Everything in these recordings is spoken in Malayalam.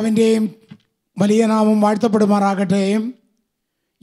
അവന്റെയും വലിയ നാമം വാഴ്ത്തപ്പെടുമാറാകട്ടെ.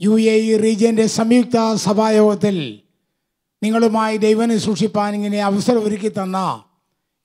യു എ ഇ റീജിയന്റെ സംയുക്ത സഭായോഗത്തിൽ നിങ്ങളുമായി ദൈവനെ സൂക്ഷിപ്പാൻ ഇങ്ങനെ അവസരം ഒരുക്കി തന്ന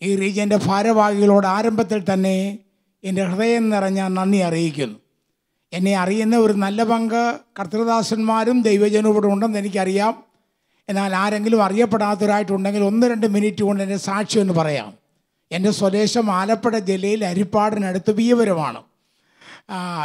ഈ റീജിയന്റെ ഭാരവാഹികളോട് ആരംഭത്തിൽ തന്നെ എന്റെ ഹൃദയം നിറഞ്ഞ നന്ദി അറിയിക്കുന്നു. എന്നെ അറിയുന്ന ഒരു നല്ല പങ്ക് കർത്തൃദാസന്മാരും ദൈവജനവും ഇവിടെ ഉണ്ടെന്ന് എനിക്കറിയാം. എന്നാൽ ആരെങ്കിലും അറിയപ്പെടാത്തവരായിട്ടുണ്ടെങ്കിൽ ഒന്ന് രണ്ട് മിനിറ്റ് കൊണ്ട് എന്റെ സാക്ഷി എന്ന് പറയാം. എന്റെ സ്വദേശം ആലപ്പുഴ ജില്ലയിൽ അരിപ്പാടിനടുത്ത് വീയപുരമാണ്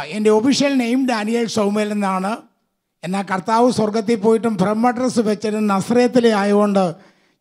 എന്റെ ഒഫീഷ്യൽ നെയിം ഡാനിയൽ സൗമൽ എന്നാണ്. എന്നാൽ കർത്താവ് സ്വർഗത്തിൽ പോയിട്ടും ബ്രഹ്മ ഡ്രസ് വെച്ചത് നസ്രയത്തിലെ ആയതുകൊണ്ട്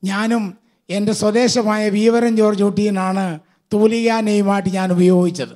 ഞാനും എന്റെ സ്വദേശമായ വീവരൻ ജോർജ് ഊട്ടിയനാണ് തൂലിക നെയ്മായിട്ട് ഞാൻ ഉപയോഗിച്ചത്.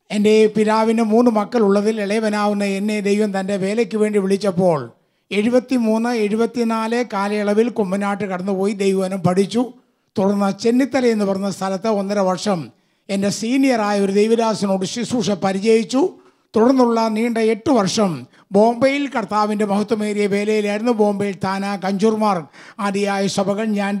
എന്റെ പിതാവിന് മൂന്ന് മക്കളുള്ളതിൽ ഇളയവനാവുന്ന എന്നെ ദൈവം തന്റെ വേലയ്ക്ക് വേണ്ടി വിളിച്ചപ്പോൾ എഴുപത്തി മൂന്ന് എഴുപത്തിനാല് കാലയളവിൽ കുമ്പനാട്ട് കടന്നുപോയി ദൈവനം പഠിച്ചു. തുടർന്ന് ചെന്നിത്തല എന്ന് പറഞ്ഞ സ്ഥലത്ത് ഒന്നര വർഷം എന്റെ സീനിയറായ ഒരു ദേവിദാസിനോട് ശുശ്രൂഷ പരിചയിച്ചു. തുടർന്നുള്ള നീണ്ട എട്ട് വർഷം ബോംബെയിൽ കർത്താവിന്റെ മഹത്വമേറിയ വേലയിലായിരുന്നു ബോംബെയിൽ താന കഞ്ചൂർമാർ. ആദിയായ സഭകൾ ഞാൻ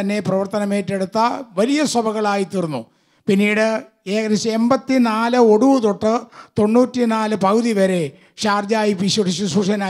തന്നെ പ്രവർത്തനമേറ്റെടുത്ത വലിയ സഭകളായി തീർന്നു. പിന്നീട് ഏകദേശം എൺപത്തി നാല് ഒടുവ് തൊട്ട് തൊണ്ണൂറ്റിനാല് പകുതി വരെ ഷാർജ ഐ പി സിയുടെ ശുശ്രൂഷൻ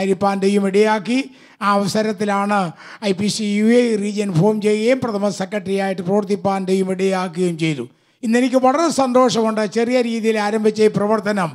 ഇടയാക്കി. ആ അവസരത്തിലാണ് I P C U A region form ചെയ്യുകയും പ്രഥമ സെക്രട്ടറി ആയിട്ട് പ്രവർത്തിപ്പാൻ ഇടയാക്കുകയും ചെയ്തു. ഇന്നെനിക്ക് വളരെ സന്തോഷമുണ്ട്. ചെറിയ രീതിയിൽ ആരംഭിച്ച ഈ പ്രവർത്തനം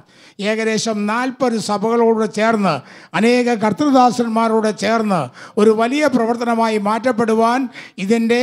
ഏകദേശം നാൽപ്പത് സഭകളോട് ചേർന്ന് അനേക കർത്തൃദാസന്മാരോട് ചേർന്ന് ഒരു വലിയ പ്രവർത്തനമായി മാറ്റപ്പെടുവാൻ ഇതിന്റെ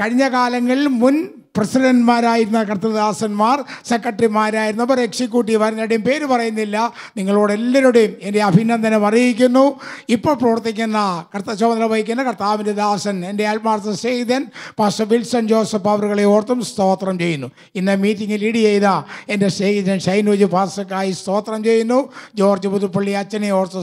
കഴിഞ്ഞ കാലങ്ങളിൽ മുൻ പ്രസിഡന്റ്മാരായിരുന്ന കർത്തദാസന്മാർ സെക്രട്ടറിമാരായിരുന്നവർ എക്സിക്യൂട്ടീവ് ആരുടെയും പേര് പറയുന്നില്ല. നിങ്ങളോട് എല്ലാവരുടെയും എന്റെ അഭിനന്ദനം അറിയിക്കുന്നു. ഇപ്പോൾ പ്രവർത്തിക്കുന്ന കർത്ത ചുമതല വഹിക്കുന്ന കർത്താവിന്റെ ദാസൻ എന്റെ ആത്മാർത്ഥ സ്നേഹിതൻ പാസ്റ്റർ വിൽസൺ ജോസഫ് അവരുകളെ ഓർത്തും സ്തോത്രം ചെയ്യുന്നു. ഇന്ന് മീറ്റിംഗിൽ ലീഡ് ചെയ്ത എന്റെ സ്നേഹിതൻ ഷൈനോജ് പാസ്റ്റർക്കായി സ്തോത്രം ചെയ്യുന്നു. ജോർജ് പുതുപ്പള്ളി അച്ഛനെ ഓർത്ത്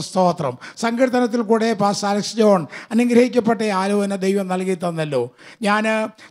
സ്തോത്രം. സങ്കീർത്തനത്തിൽ കൂടെ പാസ്റ്റർ അലക്സ് ജോൺ അനുഗ്രഹിക്കപ്പെട്ട ആലോചന ദൈവം നൽകി തന്നല്ലോ. ഞാൻ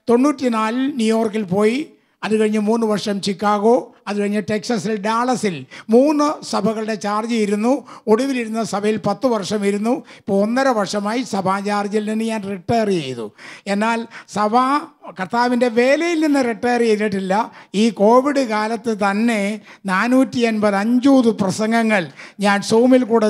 തൊണ്ണൂറ്റിനാലിൽ ന്യൂയോർക്കിൽ പോയി. അത് കഴിഞ്ഞ് മൂന്ന് വർഷം ചിക്കാഗോ. അത് കഴിഞ്ഞ് ടെക്സസിൽ ഡാളസിൽ മൂന്ന് സഭകളുടെ ചാർജ് ഇരുന്നു. ഒടുവിലിരുന്ന സഭയിൽ പത്ത് വർഷം ഇരുന്നു. ഇപ്പോൾ ഒന്നര വർഷമായി സഭാ ചാർജിൽ നിന്ന് ഞാൻ റിട്ടയർ ചെയ്തു. എന്നാൽ സഭാ കർത്താവിന്റെ വേലയിൽ നിന്ന് റിട്ടയർ ചെയ്തിട്ടില്ല. ഈ കോവിഡ് കാലത്ത് തന്നെ നാനൂറ്റി എൺപത് അഞ്ചൂത് പ്രസംഗങ്ങൾ ഞാൻ സൂമിൽ കൂടെ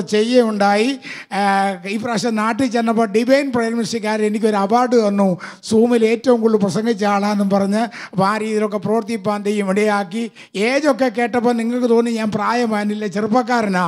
ചെയ്യുകയുണ്ടായി. ഈ പ്രാവശ്യം നാട്ടിൽ ചെന്നപ്പോൾ ഡിവൈൻ പ്രേമസിക്കാർ എനിക്കൊരു അവാർഡ് തന്നു. സൂമിൽ ഏറ്റവും കൂടുതൽ പ്രസംഗിച്ച ആളാണെന്നും പറഞ്ഞ് അപ്പോൾ ആ രീതിയിലൊക്കെ പ്രവർത്തിപ്പാൻ ഇടയാക്കി. ഏജൊക്കെ കേട്ടപ്പോൾ നിങ്ങൾക്ക് തോന്നി ഞാൻ പ്രായമാനില്ല ചെറുപ്പക്കാരനാ.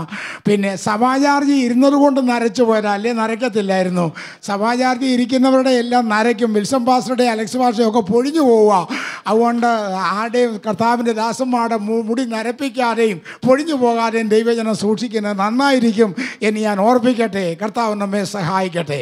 പിന്നെ സമാചാർജി ഇരുന്നത് കൊണ്ട് നരച്ചു പോരാ അല്ലേ? നരയ്ക്കത്തില്ലായിരുന്നു. സമാചാർജി ഇരിക്കുന്നവരുടെ എല്ലാം നരയ്ക്കും. വിൽസൺ പാസ്റ്ററുടെ അലക്സ് പാസ്റ്ററുടെ പൊഴിഞ്ഞു പോവുക. അതുകൊണ്ട് ആരുടെയും കർത്താവിന്റെ ദാസന്മാരുടെ മുടി നരപ്പിക്കാതെയും പൊഴിഞ്ഞു പോകാതെയും ദൈവജനം സൂക്ഷിക്കുന്നത് നന്നായിരിക്കും എന്ന് ഞാൻ ഓർപ്പിക്കട്ടെ. കർത്താവ് നമ്മെ സഹായിക്കട്ടെ.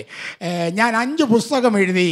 ഞാൻ അഞ്ച് പുസ്തകം എഴുതി.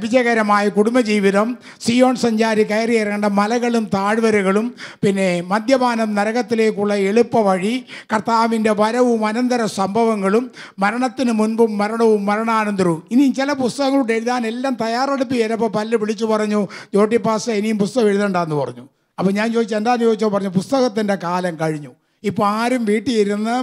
വിജയകരമായ കുടുംബജീവിതം സിയോൺ സഞ്ചാരി കയറിയിറങ്ങേണ്ട മലകളും താഴ്വരകളും പിന്നെ മദ്യപാനം നരകത്തിലേക്കുള്ള എളുപ്പവഴി കർത്താവിന്റെ വരവും അനന്തര സംഭവങ്ങളും മരണത്തിന് മുൻപും മരണവും മരണാനന്തരവും. ഇനി ചില പുസ്തകങ്ങളോട് എഴുതാൻ എല്ലാം തയ്യാറെടുപ്പ് ചെയ്തപ്പോൾ പല്ല് വിളിച്ചു പറഞ്ഞു ജോട്ടി പാസ് ഇനിയും പുസ്തകം എഴുതണ്ടെന്ന് പറഞ്ഞു. അപ്പോൾ ഞാൻ ചോദിച്ചു എന്താണെന്ന് ചോദിച്ചോ? പറഞ്ഞു പുസ്തകത്തിന്റെ കാലം കഴിഞ്ഞു. ഇപ്പോൾ ആരും വീട്ടിൽ ഇരുന്ന്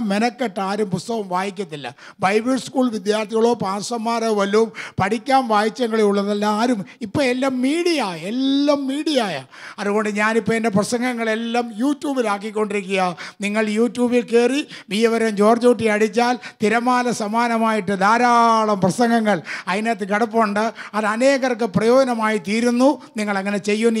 മെനക്കെട്ട് ആരും പുസ്തകം വായിക്കത്തില്ല. ബൈബിൾ സ്കൂൾ വിദ്യാർത്ഥികളോ പാസ്റ്റർമാരോ വല്ലതും പഠിക്കാൻ വായിച്ചെങ്കിലേ ഉള്ളതല്ല ആരും. ഇപ്പോൾ എല്ലാം മീഡിയ എല്ലാം മീഡിയയ അതുകൊണ്ട് ഞാനിപ്പോൾ എന്റെ പ്രസംഗങ്ങളെല്ലാം യൂട്യൂബിലാക്കിക്കൊണ്ടിരിക്കുക നിങ്ങൾ യൂട്യൂബിൽ കയറി വിയവരം ജോർജ് ഊട്ടി അടിച്ചാൽ തിരമാല സമാനമായിട്ട് ധാരാളം പ്രസംഗങ്ങൾ അതിനകത്ത് കിടപ്പുണ്ട്. അത് അനേകർക്ക് പ്രയോജനമായി തീരുന്നു. നിങ്ങൾ അങ്ങനെ ചെയ്യുമെന്ന്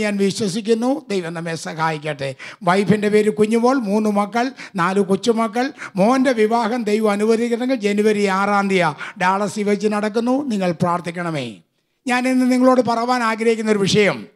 ഞാൻ വിശ്വസിക്കുന്നു. ദൈവം നമ്മെ സഹായിക്കട്ടെ. വൈഫിന്റെ പേര് കുഞ്ഞുമോൾ മൂന്ന് മക്കൾ. നാല് കൊച്ചുമക്കൾ. മോന്റെ വിവാഹം ദൈവം അനുവദിക്കണമെങ്കിൽ ജനുവരി ആറാം തീയതി ഡാളസി വെച്ച് നടക്കുന്നു. നിങ്ങൾ പ്രാർത്ഥിക്കണമേ. ഞാൻ ഇന്ന് നിങ്ങളോട് പറവാൻ ആഗ്രഹിക്കുന്ന ഒരു വിഷയം.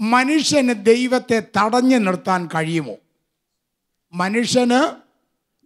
മനുഷ്യന് ദൈവത്തെ തടഞ്ഞു നിർത്താൻ കഴിയുമോ? മനുഷ്യന്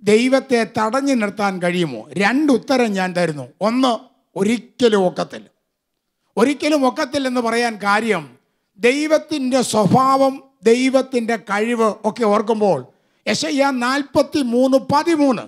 ദൈവത്തെ തടഞ്ഞു നിർത്താൻ കഴിയുമോ? രണ്ട് ഉത്തരം ഞാൻ തരുന്നു. ഒന്ന് ഒരിക്കലും ഒക്കത്തിൽ ഒരിക്കലും ഒക്കത്തില്ലെന്ന് പറയാൻ കാര്യം ദൈവത്തിന്റെ സ്വഭാവം ദൈവത്തിന്റെ കഴിവ് ഒക്കെ ഓർക്കുമ്പോൾ യശയ്യ നാൽപ്പത്തി മൂന്ന് പതിമൂന്ന്.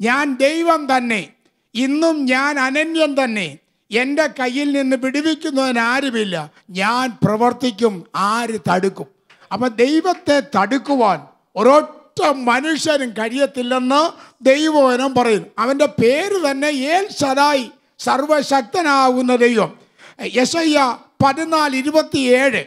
ഞാൻ ദൈവം തന്നെ ഇന്നും ഞാൻ അനന്യം തന്നെ. എന്റെ കയ്യിൽ നിന്ന് വിടുവിക്കുന്നതിന് ആരുമില്ല. ഞാൻ പ്രവർത്തിക്കും ആര് തടുക്കും. അപ്പം ദൈവത്തെ തടുക്കുവാൻ ഒരൊറ്റ മനുഷ്യനും കഴിയത്തില്ലെന്ന് ദൈവവനം പറയുന്നു. അവന്റെ പേര് തന്നെ ഏൽ സദായി സർവശക്തനാകുന്ന ദൈവം. യശയ്യ പതിനാല് ഇരുപത്തിയേഴ്.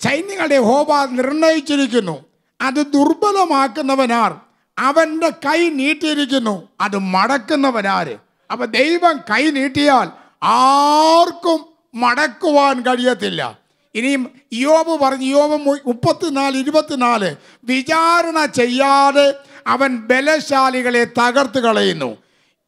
സൈന്യങ്ങളുടെ ഹോബ നിർണയിച്ചിരിക്കുന്നു. അത് ദുർബലമാക്കുന്നവനാർ അവന്റെ കൈ നീട്ടിയിരിക്കുന്നു. അത് മടക്കുന്നവനാര്? അപ്പൊ ദൈവം കൈ നീട്ടിയാൽ ആർക്കും മടക്കുവാൻ കഴിയത്തില്ല. ഇനിയും യോബ് പറഞ്ഞു യോബ് മുപ്പത്തിനാല് ഇരുപത്തിനാല് വിചാരണ ചെയ്യാതെ അവൻ ബലശാലികളെ തകർത്ത് കളയുന്നു.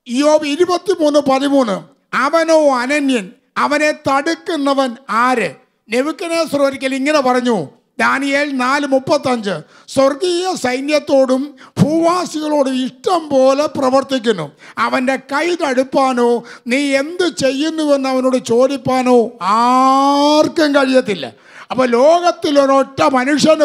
യോബ് ഇരുപത്തിമൂന്ന് പതിമൂന്ന് അവനോ അനന്യൻ അവനെ തടുക്കുന്നവൻ ആര്? നെവുക്കനേശ്വർ ഒരിക്കൽ ഇങ്ങനെ പറഞ്ഞു ദാനിയേൽ നാല് മുപ്പത്തഞ്ച്. സ്വർഗീയ സൈന്യത്തോടും ഭൂവാസികളോടും ഇഷ്ടം പോലെ പ്രവർത്തിക്കുന്നു. അവന്റെ കൈ തടുപ്പാനോ നീ എന്ത് ചെയ്യുന്നുവെന്ന് അവനോട് ചോദിപ്പാനോ ആർക്കും കഴിയത്തില്ല. അപ്പോൾ ലോകത്തിലൊരൊറ്റ മനുഷ്യന്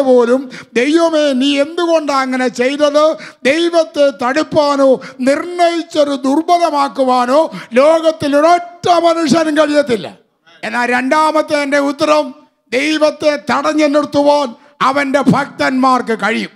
പോലും ദൈവമേ നീ എന്തുകൊണ്ടാണ് അങ്ങനെ ചെയ്തത്? ദൈവത്തെ തടുപ്പാനോ നിർണയിച്ചൊരു ദുർബലമാക്കുവാനോ ലോകത്തിലൊരൊറ്റ മനുഷ്യനും കഴിയത്തില്ല. എന്നാൽ രണ്ടാമത്തെ എന്റെ ഉത്തരം? ദൈവത്തെ തടഞ്ഞു നിർത്തുവാൻ അവന്റെ ഭക്തന്മാർക്ക് കഴിയും.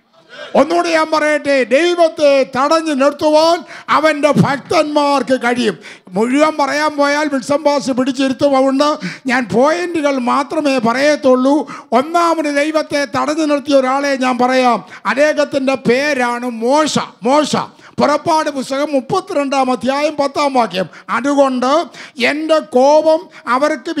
ഒന്നുകൂടി ഞാൻ പറയട്ടെ ദൈവത്തെ തടഞ്ഞു നിർത്തുവാൻ അവന്റെ ഭക്തന്മാർക്ക് കഴിയും. മുഴുവൻ പറയാൻ പോയാൽ വിൽസംബാസ് പിടിച്ചിരുത്തുകൊണ്ട് ഞാൻ പോയിന്റുകൾ മാത്രമേ പറയത്തുള്ളൂ. ഒന്നാമത് ദൈവത്തെ തടഞ്ഞു നിർത്തിയ ഒരാളെ ഞാൻ പറയാം. അദ്ദേഹത്തിന്റെ പേരാണ് മോശ. മോശ. പുറപ്പാട് പുസ്തകം മുപ്പത്തിരണ്ടാം അധ്യായം പത്താം വാക്യം. അതുകൊണ്ട് എന്റെ കോപം അവർക്ക്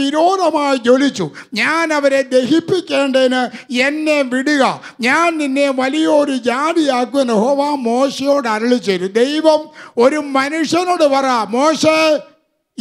വിരോധമായി ജ്വലിച്ചു. ഞാൻ അവരെ ദഹിപ്പിക്കേണ്ടതിന് എന്നെ വിടുക. ഞാൻ നിന്നെ വലിയൊരു ജാതിയാക്കുമെന്ന് ഹോവ മോശയോട് അരളി ദൈവം ഒരു മനുഷ്യനോട് പറ മോശ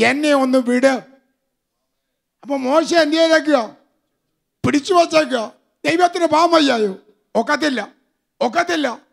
എന്നെ ഒന്ന് വിട്. അപ്പോൾ മോശ എന്ത് ചെയ്തേക്കുക? പിടിച്ചു വച്ചേക്കുക. ദൈവത്തിന് പാമയ്യായോ ഒക്കത്തില്ല. ഒക്കത്തില്ല.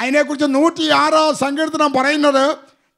അതിനെക്കുറിച്ച് നൂറ്റി സങ്കീർത്തനം പറയുന്നത്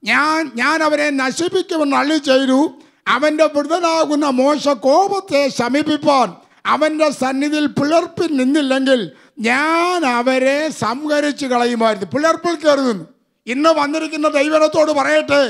ഞാൻ ഞാൻ അവരെ നശിപ്പിക്കുമെന്ന് അള്ളി ചെയ്തു. അവന്റെ വൃതനാകുന്ന മോശ കോപത്തെ ശമിപ്പിപ്പാൻ അവന്റെ സന്നിധിയിൽ പിളർപ്പിൽ നിന്നില്ലെങ്കിൽ ഞാൻ അവരെ സംഹരിച്ചു കളയുമായിരുന്നു. പിളർപ്പിൽ കയറി നിന്നു ഇന്ന് വന്നിരിക്കുന്ന ദൈവനത്തോട് പറയട്ടെ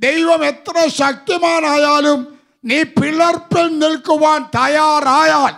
ദൈവം എത്ര ശക്തിമാനായാലും നീ പിളർപ്പിൽ നിൽക്കുവാൻ തയ്യാറായാൽ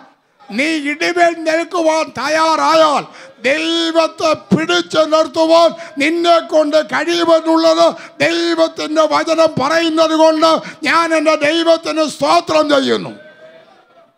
നീ ഇടിവിൽ നിൽക്കുവാൻ തയ്യാറായാൽ ദൈവത്തെ പിടിച്ചു നിർത്തുവാൻ നിന്നെ കൊണ്ട് കഴിയുമെന്നുള്ളത് ദൈവത്തിന്റെ വചനം പറയുന്നത് കൊണ്ട് ഞാൻ എന്റെ ദൈവത്തിന് സ്തോത്രം ചെയ്യുന്നു.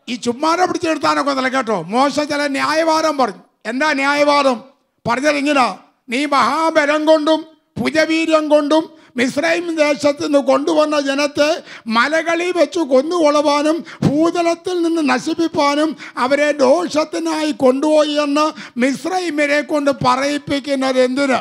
ഈ ചുമ്മാനെ പിടിച്ചെടുത്താനൊക്കെ ഒന്നല്ല കേട്ടോ. മോശ ചില ന്യായവാദം പറഞ്ഞു. എന്താ ന്യായവാദം? പറഞ്ഞത് ഇങ്ങനെ. നീ മഹാബലം കൊണ്ടും ഭുജവീര്യം കൊണ്ടും മിസ്രൈം ദേശത്ത് നിന്ന് കൊണ്ടുവന്ന ജനത്തെ മലകളിൽ വെച്ച് കൊന്നുകൊള്ളുവാനും ഭൂതലത്തിൽ നിന്ന് നശിപ്പിപ്പാനും അവരെ ദോഷത്തിനായി കൊണ്ടുപോയി എന്ന് മിസ്രൈമിനെ കൊണ്ട് പറയിപ്പിക്കുന്നത് എന്തിന്?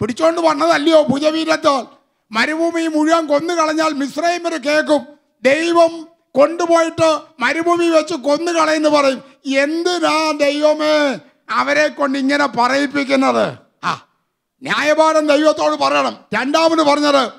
പിടിച്ചോണ്ട് വന്നതല്ലയോ ഭുജവീരത്താൽ? മരുഭൂമി മുഴുവൻ കൊന്നു കളഞ്ഞാൽ മിസ്രൈമിന് കേൾക്കും ദൈവം കൊണ്ടുപോയിട്ട് മരുഭൂമി വെച്ച് കൊന്നു കളയെന്ന് പറയും. എന്തിനാ ദൈവമേ അവരെ കൊണ്ട് ഇങ്ങനെ പറയിപ്പിക്കുന്നത്? ന്യായപാഠം ദൈവത്തോട് പറയണം. രണ്ടാമത് പറഞ്ഞത്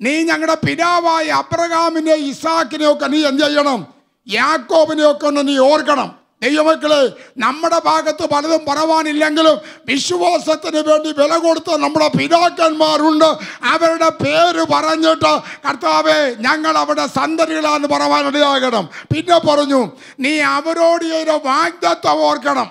നീ ഞങ്ങളുടെ പിതാവായ അബ്രഹാമിനെ ഇസാക്കിനെ ഒക്കെ നീ എന്ത് ചെയ്യണം? യാക്കോബിനെ ഒക്കെ ഒന്ന് നീ ഓർക്കണം. ദൈവമക്കളെ നമ്മുടെ ഭാഗത്ത് പലതും പറവാനില്ലെങ്കിലും വിശ്വാസത്തിന് വേണ്ടി വില കൊടുത്ത നമ്മുടെ പിതാക്കന്മാരുണ്ട്. അവരുടെ പേര് പറഞ്ഞിട്ട് കർത്താവെ ഞങ്ങൾ അവിടെ സന്തതികളാന്ന് പറവാനിടയാകണം പിന്നെ പറഞ്ഞു നീ അവരോട് ചെയ്ത വാഗ്ദത്വം ഓർക്കണം.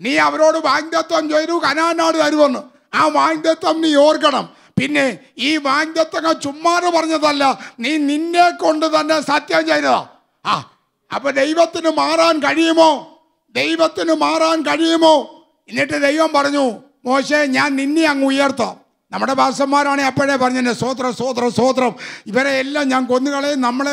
നീ അവരോട് വാഗ്ദത്വം ചെയ്തു കനാനാട് തരുമെന്ന്. ആ വാഗ്ദത്വം നീ ഓർക്കണം. പിന്നെ ഈ വാഗ്ദത്തങ്ങൾ ചുമ്മാതെ പറഞ്ഞതല്ല നീ നിന്നെ കൊണ്ട് തന്നെ സത്യം ചെയ്തതാ. ആ അപ്പൊ ദൈവത്തിന് മാറാൻ കഴിയുമോ? ദൈവത്തിന് മാറാൻ കഴിയുമോ? എന്നിട്ട് ദൈവം പറഞ്ഞു മോശേ ഞാൻ നിന്നെ അങ്ങ് ഉയർത്താം. നമ്മുടെ ഭാഷന്മാരാണ് അപ്പോഴേ പറഞ്ഞത് സ്വോത്രം സ്വോത്രം സ്വോത്രം ഇവരെ എല്ലാം ഞാൻ കൊന്നുകളയും നമ്മളെ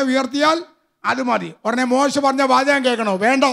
ഉയർത്തിയാൽ അത് മതി. ഉടനെ മോശ പറഞ്ഞ വാചകം കേൾക്കണോ? വേണ്ട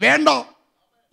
വേണ്ട.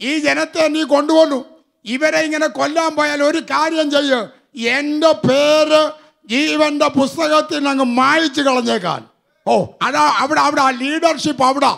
ഈ ജനത്തെ നീ കൊണ്ടുവന്നു ഇവരെ ഇങ്ങനെ കൊല്ലാൻ പോയാൽ ഒരു കാര്യം ചെയ്യ്. എന്റെ പേര് ജീവന്റെ പുസ്തകത്തിൽ അങ്ങ് മായിച്ചു കളഞ്ഞേക്കാൻ. ഓ അതാ അവിടെ അവിടെ ലീഡർഷിപ്പ് അവിടെ.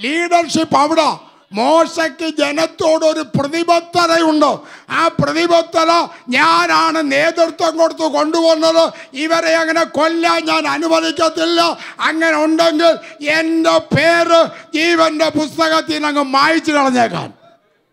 ലീഡർഷിപ്പ് അവിടെ. മോശയ്ക്ക് ജനത്തോടൊരു പ്രതിബദ്ധതയുണ്ട്. ആ പ്രതിബദ്ധത ഞാനാണ് നേതൃത്വം കൊടുത്ത് കൊണ്ടുവന്നത്. ഇവരെ അങ്ങനെ കൊല്ലാൻ ഞാൻ അനുവദിക്കത്തില്ല. അങ്ങനെ ഉണ്ടെങ്കിൽ എന്റെ പേര് ജീവന്റെ പുസ്തകത്തിൽ അങ്ങ് മായിച്ചു കളഞ്ഞേക്കാൻ.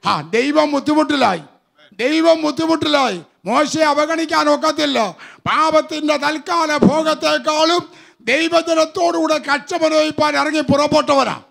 ആ ദൈവം ബുദ്ധിമുട്ടിലായി. ദൈവം ബുദ്ധിമുട്ടിലായി. മോശയെ അവഗണിക്കാൻ ഒക്കത്തില്ല. പാപത്തിന്റെ തൽക്കാല ഭോഗത്തെക്കാളും ദൈവജനത്തോടുകൂടെ കച്ചമനോയിപ്പാൻ ഇറങ്ങി പുറപ്പെട്ടവനാ.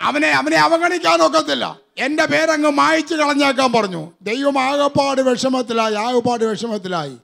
അവനെ അവനെ അവഗണിക്കാൻ ഒക്കത്തില്ല. എന്റെ പേരങ്ങ് മായച്ചു കളഞ്ഞേക്കാൻ പറഞ്ഞു. ദൈവം ആകപ്പാട് വിഷമത്തിലായി ആകപ്പാട് വിഷമത്തിലായി.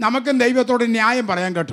നമുക്കും ദൈവത്തോട് ന്യായം പറയാൻ കേട്ടു.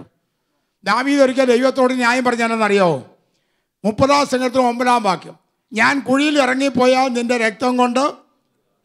ദാവീദ് ഒരിക്കൽ ദൈവത്തോട് ന്യായം പറഞ്ഞാണെന്നറിയാവോ മുപ്പതാം സംഘത്തിന് ഒമ്പതാം വാക്യം. ഞാൻ കുഴിയിൽ ഇറങ്ങിപ്പോയാൽ നിന്റെ രക്തം കൊണ്ട്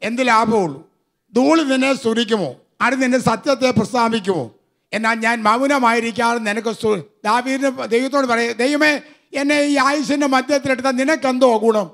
എന്ത് ലാഭമുള്ളൂ? ധൂളി നിന്നെ സ്തുതിക്കുമോ? അത് നിന്റെ സത്യത്തെ പ്രസ്താവിക്കുമോ? എന്നാൽ ഞാൻ മൗനമായിരിക്കാതെ നിനക്ക് ദാവീദിന് ദൈവത്തോട് പറയും ദൈവമേ എന്നെ ഈ ആയുസിന്റെ മധ്യത്തിലെടുത്താൽ നിനക്കെന്തോ ഗുണം?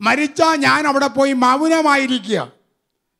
മരിച്ചാൽ ഞാൻ അവിടെ പോയി മൗനമായിരിക്കുക.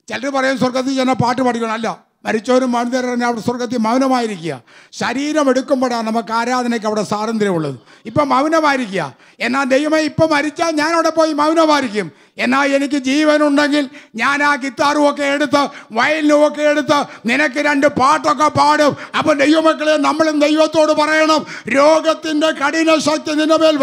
ചിലർ പറയും സ്വർഗത്തിൽ ചെന്ന പാട്ട് പഠിക്കണം. അല്ല മരിച്ചവരും മൗനതരം അവിടെ സ്വർഗത്തിൽ മൗനമായിരിക്കുക. ശരീരം എടുക്കുമ്പോഴാണ് നമുക്ക് ആരാധനയ്ക്ക് അവിടെ സ്വാതന്ത്ര്യമുള്ളത്. ഇപ്പം മൗനമായിരിക്കുക. എന്നാൽ ദൈവമേ ഇപ്പം മരിച്ചാൽ ഞാൻ അവിടെ പോയി മൗനമായിരിക്കും. എന്നാൽ എനിക്ക് ജീവനുണ്ടെങ്കിൽ ഞാൻ ആ ഗിത്താറും ഒക്കെ എടുത്ത് വയലിനും ഒക്കെ എടുത്ത് നിനക്ക് രണ്ട് പാട്ടൊക്കെ പാടും. അപ്പോൾ ദൈവമക്കളെ നമ്മളും ദൈവത്തോട് പറയണം. രോഗത്തിന്റെ കഠിന ശക്തി നിന്റെ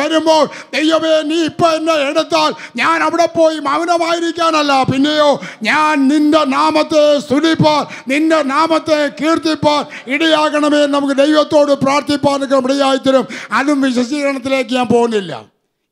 വരുമ്പോൾ ദൈവമേ നീ ഇപ്പം എന്നെ എടുത്താൽ ഞാൻ അവിടെ പോയി മൗനമായിരിക്കാനല്ല. പിന്നെയോ ഞാൻ നിന്റെ നാമത്തെ സ്തുതിപ്പാൻ നിന്റെ നാമത്തെ കീർത്തിപ്പാൻ ഇടയാകണമേ നമുക്ക് ദൈവത്തോട് പ്രാർത്ഥിപ്പാനൊക്കെ ഇടയായിത്തരും. അതും വിശ്വസീകരണത്തിലേക്ക് ഞാൻ പോകുന്നില്ല.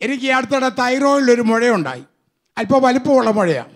എനിക്ക് അടുത്തിടെ തൈറോയിഡിലൊരു മുഴയുണ്ടായി. അല്പം വലിപ്പമുള്ള മഴയാണ്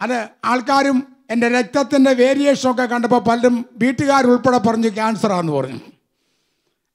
അത് ആൾക്കാരും എന്റെ രക്തത്തിന്റെ വേരിയേഷനൊക്കെ കണ്ടപ്പോൾ പലരും വീട്ടുകാരുൾപ്പെടെ പറഞ്ഞു ക്യാൻസറാന്ന് പറഞ്ഞു.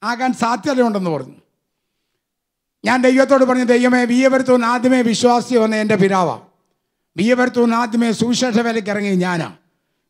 ആകാൻ സാധ്യതയുണ്ടെന്ന് പറഞ്ഞു. ഞാൻ ദൈവത്തോട് പറഞ്ഞു ദൈവമേ വിയവരുത്തൂന്ന് ആദ്യമേ വിശ്വാസി വന്ന എന്റെ പിതാവാണ് വിയവരുത്തൂന്ന് ആദ്യമേ സുവിശേഷ വേലയ്ക്ക് ഇറങ്ങി ഞാനാണ്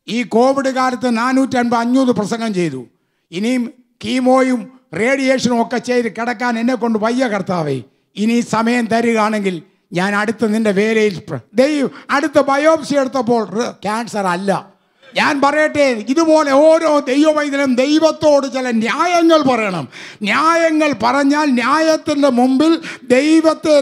ഈ കോവിഡ് കാലത്ത് നാനൂറ്റൻപത് അഞ്ഞൂറ് പ്രസംഗം ചെയ്തു. ഇനിയും കീമോയും റേഡിയേഷനും ഒക്കെ ചെയ്ത് കിടക്കാൻ എന്നെ കൊണ്ട് വയ്യ കർത്താവേ. ഇനി സമയം തരികയാണെങ്കിൽ ഞാൻ അടുത്ത നിന്റെ വേലയിൽ ദൈവം അടുത്ത ബയോപ്സി എടുത്തപ്പോൾ ക്യാൻസർ അല്ല. ഞാൻ പറയട്ടെ ഇതുപോലെ ഓരോ ദൈവവൈദ്യനും ദൈവത്തോട് ചില ന്യായങ്ങൾ പറയണം. ന്യായങ്ങൾ പറഞ്ഞാൽ ന്യായത്തിന്റെ മുമ്പിൽ ദൈവത്തെ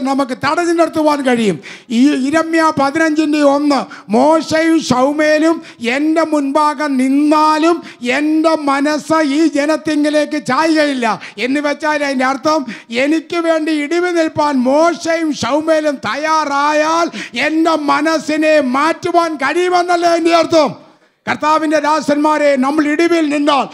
നമുക്ക് തടഞ്ഞു നിർത്തുവാൻ കഴിയും. ഈ ഇരമ്യ പതിനഞ്ചിന്റെ ഒന്ന് മോശയും ഷൗമേലും എന്റെ മുൻപാകെ നിന്നാലും എന്റെ മനസ്സ് ഈ ജനത്തിങ്കിലേക്ക് ചായുകയില്ല. എന്ന് വെച്ചാൽ അതിന്റെ അർത്ഥം എനിക്ക് വേണ്ടി ഇടിവ് നിൽപ്പാൻ മോശയും ഷൗമേലും തയ്യാറായാൽ എന്റെ മനസ്സിനെ മാറ്റുവാൻ കഴിയുമെന്നല്ലേ എന്റെ അർത്ഥം. കർത്താവിന്റെ ദാസന്മാരെ നമ്മൾ ഇടിവിൽ നിന്നാൽ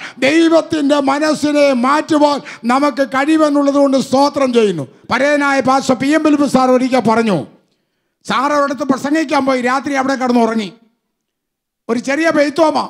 ദൈവത്തിന്റെ മനസ്സിനെ മാറ്റുവാൻ നമുക്ക് കഴിവെന്നുള്ളത് കൊണ്ട് സ്തോത്രം ചെയ്യുന്നു. പരേതനായ pastor P M Philip sir ഒരിക്കൽ പറഞ്ഞു സാർ അവിടുത്തെ പ്രസംഗിക്കാൻ പോയി രാത്രി അവിടെ കിടന്നുറങ്ങി ഒരു ചെറിയ പെയ്ത്തോമ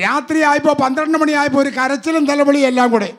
രാത്രി ആയപ്പോൾ പന്ത്രണ്ട് മണിയായപ്പോൾ ഒരു കരച്ചിലും തലവിളിയും എല്ലാം കൂടെ.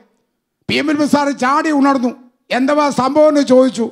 പി എം ബിലിപ്പ് സാർ ചാടി ഉണർന്നു. എന്തുവാ സംഭവം എന്ന് ചോദിച്ചു.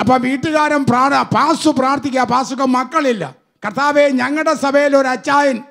അപ്പം വീട്ടുകാരൻ പ്രാണ പാസു പ്രാർത്ഥിക്കുക പാസുക്ക് മക്കളില്ല. കർത്താവെ ഞങ്ങളുടെ സഭയിൽ ഒരു അച്ചായൻ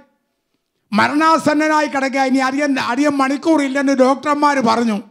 മരണാസന്നനായി കിടക്കുക. ഇനി അറിയാൻ അറിയാൻ മണിക്കൂറില്ലെന്ന് ഡോക്ടർമാർ പറഞ്ഞു.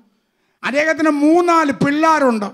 അദ്ദേഹത്തിന് മൂന്നാൽ പിള്ളേരുണ്ട്.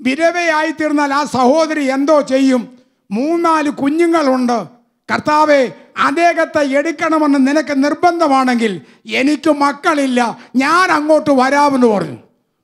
വിരവയായി തീർന്നാൽ ആ സഹോദരി എന്തോ ചെയ്യും? മൂന്നാൽ കുഞ്ഞുങ്ങളുണ്ട്. കർത്താവെ അദ്ദേഹത്തെ എടുക്കണമെന്ന് നിനക്ക് നിർബന്ധമാണെങ്കിൽ എനിക്ക് മക്കളില്ല. ഞാൻ അങ്ങോട്ട് വരാമെന്ന് പറഞ്ഞു.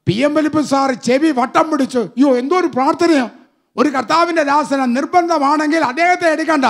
പി എം വലിപ്പ് സാർ ചെവി വട്ടം പിടിച്ച് അയ്യോ എന്തോ ഒരു പ്രാർത്ഥനയോ? ഒരു കർത്താവിന്റെ ദാസന നിർബന്ധമാണെങ്കിൽ അദ്ദേഹത്തെ എടുക്കണ്ട.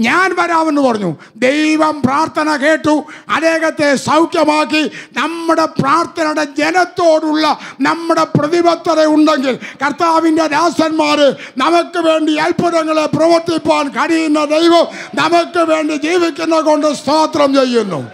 ഞാൻ വരാമെന്ന് പറഞ്ഞു. ദൈവം പ്രാർത്ഥന കേട്ടു. അദ്ദേഹത്തെ സൗഖ്യമാക്കി. നമ്മുടെ പ്രാർത്ഥനയുടെ ജനത്തോടുള്ള നമ്മുടെ പ്രതിബദ്ധത ഉണ്ടെങ്കിൽ കർത്താവിന്റെ ദാസന്മാർ നമുക്ക് വേണ്ടി അത്ഭുതങ്ങളെ പ്രവർത്തിപ്പാൻ കഴിയുന്ന ദൈവം നമുക്ക് വേണ്ടി ജീവിക്കുന്ന കൊണ്ട് സ്തോത്രം ചെയ്യുന്നു.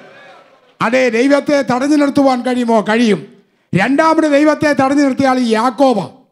അതെ ദൈവത്തെ തടഞ്ഞു നിർത്തുവാൻ കഴിയുമോ? കഴിയും. രണ്ടാമത് ദൈവത്തെ തടഞ്ഞു നിർത്തിയാൽ ഈ യാക്കോബ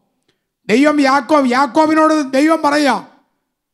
ദൈവം യാക്കോ യാക്കോബിനോട് ദൈവം പറയാ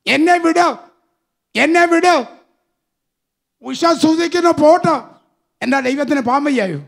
എന്നെ വിട് എന്നെ വിട്. ഉഷ സൂചിക്കുന്ന പോട്ട് എന്താ ദൈവത്തിന് പാമ്പയ്യായോ?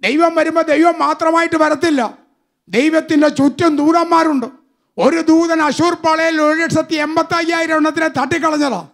ദൈവം വരുമ്പോൾ ദൈവം മാത്രമായിട്ട് വരത്തില്ല. ദൈവത്തിന്റെ ചുറ്റും ദൂതന്മാരുണ്ട്. ഒരു ദൂതൻ അശൂർ പാളയിൽ ഒരു ലക്ഷത്തി എൺപത്തി അയ്യായിരം എണ്ണത്തിനെ തട്ടിക്കളഞ്ഞതാ.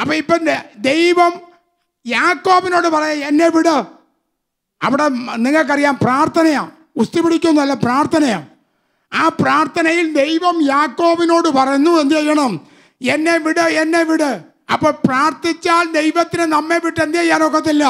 അപ്പം ഇപ്പം ദൈവം യാക്കോബിനോട് പറയാം എന്നെ വിട്. അവിടെ നിങ്ങൾക്കറിയാം പ്രാർത്ഥനയാണ് ഉസ്തി പിടിക്കൊന്നുമല്ല പ്രാർത്ഥനയാണ് ആ പ്രാർത്ഥനയിൽ ദൈവം യാക്കോബിനോട് പറഞ്ഞു എന്ത് ചെയ്യണം? എന്നെ വിട് എന്നെ വിട്. അപ്പോൾ പ്രാർത്ഥിച്ചാൽ ദൈവത്തിന് നമ്മെ വിട്ട് എന്ത് ചെയ്യാനൊക്കത്തില്ല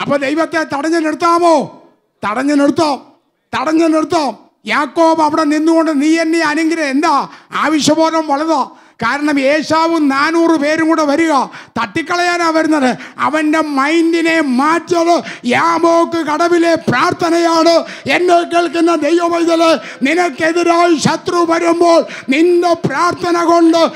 അപ്പൊ ദൈവത്തെ തടഞ്ഞു നിർത്താമോ തടഞ്ഞു നിർത്തോ തടഞ്ഞു നിർത്താം യാക്കോബ് അവിടെ നിന്നുകൊണ്ട് നീ എന്നെ അനുഗ്രഹം. എന്താ? ആവശ്യബോധം വളതാ കാരണം ഏശാവും നാനൂറ് പേരും കൂടെ വരിക. തട്ടിക്കളയാനാണ് വരുന്നത്. അവന്റെ മൈൻഡിനെ മാറ്റത് യാമോക്ക് കടവിലെ പ്രാർത്ഥനയാണ്. എന്നെ കേൾക്കുന്ന ദൈവമൈതൽ നിനക്കെതിരായി ശത്രു വരുമ്പോൾ നിന്റെ പ്രാർത്ഥന കൊണ്ട്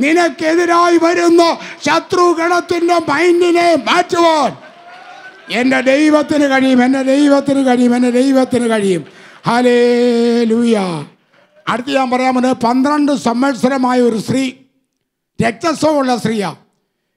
നിനക്കെതിരായി വരുന്ന ശത്രുഗണത്തിന്റെ മൈൻഡിനെ മാറ്റുവാൻ. എന്റെ ദൈവത്തിന് കഴിയും എന്റെ ദൈവത്തിന് കഴിയും എന്റെ ദൈവത്തിന് കഴിയും. ഹലേ ലൂയ അടുത്ത് ഞാൻ പറയാൻ പന്ത്രണ്ട് സംവത്സരമായ ഒരു സ്ത്രീ രക്തസ്വമുള്ള സ്ത്രീയാ.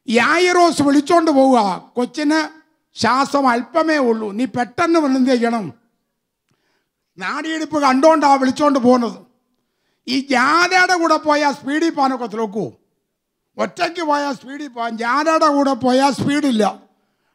യായിറോസ് വിളിച്ചോണ്ട് പോവുക. കൊച്ചിന് ശ്വാസം അല്പമേ ഉള്ളൂ. നീ പെട്ടെന്ന് വന്നെന്ത് ചെയ്യണം. നാടിയെടുപ്പ് കണ്ടുകൊണ്ടാണ് വിളിച്ചോണ്ട് പോകുന്നത്. ഈ ജാഥയുടെ കൂടെ പോയാൽ സ്പീഡിൽ പോകാനൊക്കെ നോക്കൂ. ഒറ്റയ്ക്ക് പോയാൽ സ്പീഡിൽ പോകാൻ ജാഥയുടെ കൂടെ പോയാൽ സ്പീഡില്ല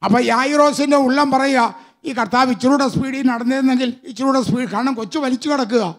അപ്പം യായിറോസിന്റെ ഉള്ളം പറയുക ഈ കർത്താവ് ഇച്ചിരൂടെ സ്പീഡിൽ നടന്നിരുന്നെങ്കിൽ ഇച്ചിരൂടെ സ്പീഡ് കാരണം കൊച്ചു വലിച്ചു കിടക്കുക.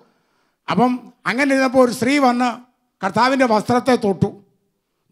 അപ്പം അങ്ങനെ ഇരുന്നപ്പോൾ ഒരു സ്ത്രീ വന്ന് കർത്താവിന്റെ വസ്ത്രത്തെ തൊട്ടു.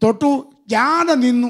തൊട്ടു ജാട നിന്നു.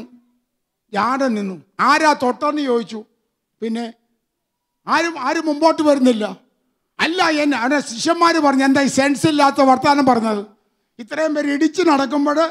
ജാട നിന്നു. ആരാ തൊട്ടെന്ന് ചോദിച്ചു. പിന്നെ ആരും ആരും മുമ്പോട്ട് വരുന്നില്ല. അല്ല എന്നെ അവനെ ശിഷ്യന്മാർ പറഞ്ഞു എന്താ ഈ സെൻസ് ഇല്ലാത്ത വർത്താനം പറഞ്ഞത്? ഇത്രയും പേര് ഇടിച്ച് നടക്കുമ്പോൾ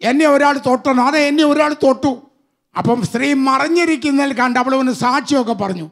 എന്നെ ഒരാൾ തൊട്ടണം. അതെ എന്നെ ഒരാൾ തൊട്ടു. അപ്പം സ്ത്രീ മറിഞ്ഞിരിക്കുന്നതിൽ കണ്ട് അവൾ ഒന്ന് സാക്ഷിയൊക്കെ പറഞ്ഞു.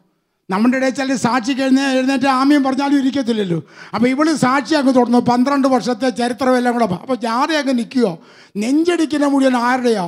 നമ്മുടെ ഇടയിൽ ചില സാക്ഷി കഴിഞ്ഞ് എഴുന്നേറ്റ് ആമയും പറഞ്ഞാലും ഇരിക്കത്തില്ലല്ലോ. അപ്പോൾ ഇവൾ സാക്ഷിയാക്കി തുടർന്നു പന്ത്രണ്ട് വർഷത്തെ ചരിത്രമെല്ലാം കൂടെ. അപ്പോൾ അങ്ങ് നിൽക്കുകയോ നെഞ്ചടിക്കുന്ന മുഴുവൻ ആരുടെയോ?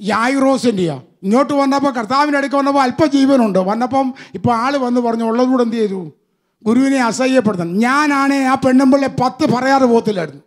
യായുറോസിന്റെയോ ഇങ്ങോട്ട് വന്നപ്പോൾ കർത്താവിന്റെ അടുക്ക വന്നപ്പോൾ അല്പജീവനുണ്ട് വന്നപ്പം ഇപ്പോൾ ആൾ വന്ന് പറഞ്ഞു ഉള്ളതുകൂടെ എന്ത് ചെയ്തു? ഗുരുവിനെ അസഹ്യപ്പെടുത്തണം. ഞാനാണേ ആ പെണ്ണുമ്പിള്ളെ പത്ത് പറയാതെ പോകത്തില്ലായിരുന്നു.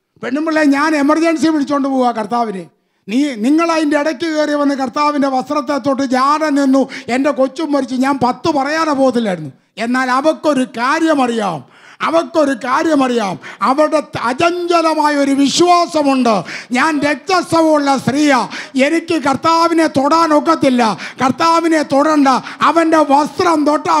പെണ്ണുമ്പിള്ളെ ഞാൻ എമർജൻസി വിളിച്ചുകൊണ്ട് പോവുക കർത്താവിനെ. നീ നിങ്ങൾ അതിന്റെ ഇടയ്ക്ക് കയറി വന്ന് കർത്താവിന്റെ വസ്ത്രത്തെ തൊട്ട് ജാടൻ നിന്നു. എന്റെ കൊച്ചും മരിച്ചു. ഞാൻ പത്ത് പറയാതെ പോകത്തില്ലായിരുന്നു. എന്നാൽ അവക്കൊരു കാര്യമറിയാം. അവക്കൊരു കാര്യമറിയാം. അവരുടെ അചഞ്ചലമായ ഒരു വിശ്വാസമുണ്ട്. ഞാൻ രക്തസ്രവമുള്ള സ്ത്രീയാ. എനിക്ക് കർത്താവിനെ തൊടാൻ ഒക്കത്തില്ല. കർത്താവിനെ തൊടണ്ട. അവന്റെ വസ്ത്രം തൊട്ടാൽ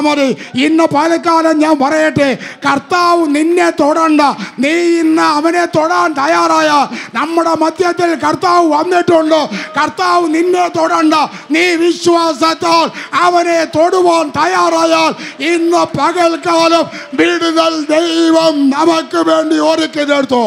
മതി. ഇന്ന് പാലക്കാലം ഞാൻ പറയട്ടെ. കർത്താവ് നിന്നെ തൊടണ്ട. നീ ഇന്ന് അവനെ തൊടാൻ തയ്യാറായ. നമ്മുടെ മധ്യത്തിൽ കർത്താവ് വന്നിട്ടുണ്ട്. കർത്താവ് നിന്നെ തൊടണ്ട. നീ വിശ്വാസത്താൽ അവനെ തൊടുവാൻ തയ്യാറായാൽ ഇന്ന് പകൽക്കാലം വിടുതൽ ദൈവം നമുക്ക് വേണ്ടി ഒരുക്കിയെടുത്തു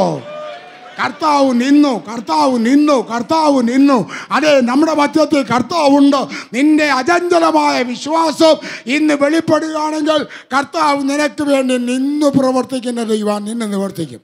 കർത്താവ് നിന്നു കർത്താവ് നിന്നു കർത്താവ് നിന്നു. അതെ നമ്മുടെ മധ്യത്തിൽ കർത്താവുണ്ട് നിന്റെ അചഞ്ചലമായ വിശ്വാസം ഇന്ന് വെളിപ്പെടുകയാണെങ്കിൽ കർത്താവ് നിനക്ക് വേണ്ടി നിന്നു പ്രവർത്തിക്കുന്ന ദൈവം നിന്നെ നിവർത്തിക്കും.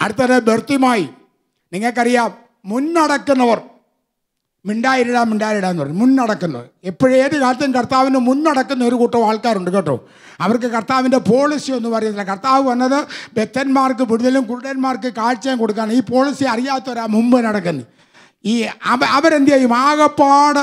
അടുത്തത് ബർത്തിമായി നിങ്ങൾക്കറിയാം മുന്നടക്കുന്നവർ മിണ്ടായിരിടാ മിണ്ടായിടാന്ന് പറഞ്ഞു. മുന്നടക്കുന്നത്. എപ്പോഴും ഏത് കാലത്തും കർത്താവിന് മുന്നടക്കുന്ന ഒരു കൂട്ടം ആൾക്കാരുണ്ട് കേട്ടോ. അവർക്ക് കർത്താവിന്റെ പോളിസി ഒന്നും അറിയത്തില്ല. കർത്താവ് വന്നത് ബെത്തന്മാർക്ക് വിടുതലും കുരുടന്മാർക്ക് കാഴ്ചയും കൊടുക്കാണ് ഈ പോളിസി അറിയാത്തവരാ മുമ്പ് നടക്കുന്നത്. ഈ അവ അവരെന്ത് ചെയ്യും? ആകപ്പാട്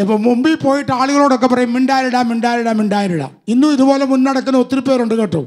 ഇപ്പം മുമ്പിൽ പോയിട്ട് ആളുകളോടൊക്കെ പറയും മിണ്ടായിടാ മിണ്ടായിടാ മിണ്ടായിടാ ഇന്നും ഇതുപോലെ മുന്നടക്കുന്ന ഒത്തിരി പേരുണ്ട് കേട്ടോ.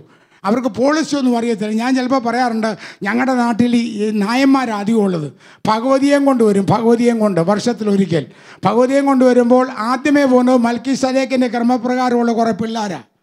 അവർക്ക് പോളിസി ഒന്നും അറിയത്തില്ല. ഞാൻ ചിലപ്പോൾ പറയാറുണ്ട് ഞങ്ങളുടെ നാട്ടിൽ ഈ നായന്മാരാധികം ഉള്ളത്. ഭഗവതിയും കൊണ്ടുവരും വരും ഭഗവതിയും കൊണ്ട് വർഷത്തിലൊരിക്കൽ. ഭഗവതിയും കൊണ്ടുവരുമ്പോൾ ആദ്യമേ പോകുന്നത് മൽക്കി സലേക്കിന്റെ ക്രമപ്രകാരമുള്ള കുറേ പിള്ളേരാണ്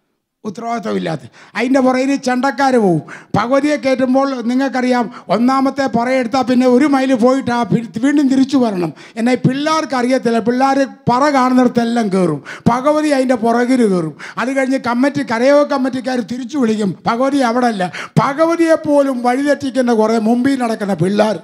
ഉത്തരവാദിത്തമില്ലാത്ത അതിന്റെ പുറകിൽ ചണ്ടക്കാർ പോവും. ഭഗവതിയെ കയറ്റുമ്പോൾ നിങ്ങൾക്കറിയാം ഒന്നാമത്തെ പറയെടുത്താൽ പിന്നെ ഒരു മൈൽ പോയിട്ട് ആ വീണ്ടും തിരിച്ചു വരണം. എന്നാൽ പിള്ളേർക്ക് അറിയത്തില്ല. പിള്ളേർ പറ കാണുന്നിടത്തെല്ലാം കയറും ഭഗവതി അതിന്റെ പുറകിൽ കയറും അത് കഴിഞ്ഞ് കമ്മിറ്റി കരയോ കമ്മിറ്റിക്കാർ തിരിച്ചു വിളിക്കും. ഭഗവതി അവിടെ അല്ല പകുതിയെപ്പോലും പോലും വഴിതെറ്റിക്കുന്ന കുറേ മുമ്പിൽ നടക്കുന്ന പിള്ളേർ.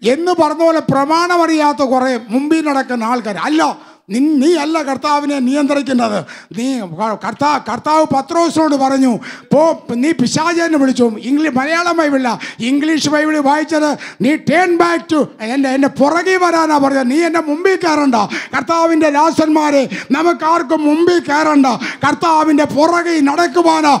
എന്ന് പറഞ്ഞ പോലെ പ്രമാണമറിയാത്ത കുറേ മുമ്പിൽ നടക്കുന്ന ആൾക്കാർ അല്ല നീ അല്ല കർത്താവിനെ നിയന്ത്രിക്കുന്നത്. നീ കർത്താവ് കർത്താവ് പത്രോസിനോട് പറഞ്ഞു പോ നീ പിശാചനെ വിളിച്ചു. ഇംഗ്ലീഷ് മലയാളം ബൈബിളില്ല ഇംഗ്ലീഷ് ബൈബിൾ വായിച്ചത് നീ ടേൺ ബാക്ക് ടു എന്റെ എന്റെ പുറകിൽ വരാനാ പറഞ്ഞത്. നീ എന്റെ മുമ്പിൽ കയറണ്ട. കർത്താവിന്റെ ദാസന്മാരെ നമുക്കാർക്കും മുമ്പിൽ കയറണ്ട. കർത്താവിന്റെ പുറകിൽ നടക്കുവാനാ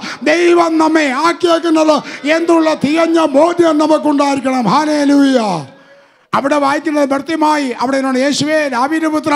ദൈവം നമ്മെ ആക്കിയേക്കുന്നത്. എന്നുള്ള തികഞ്ഞ ബോധ്യം നമുക്കുണ്ടായിരിക്കണം. ഹാനേ അവിടെ വായിക്കുന്നത് ഭർത്തിമായി അവിടെ എന്നോട് യേശുവേ രാവിലെ പുത്ര.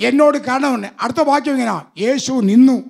എന്നോട് കരണമുണ്ട് അടുത്ത വാക്യം ഇങ്ങനെ. യേശു നിന്നു.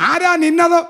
ആരാ നിന്നത്?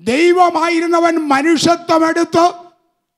ദൈവമായിരുന്നവൻ മനുഷ്യത്വമെടുത്ത്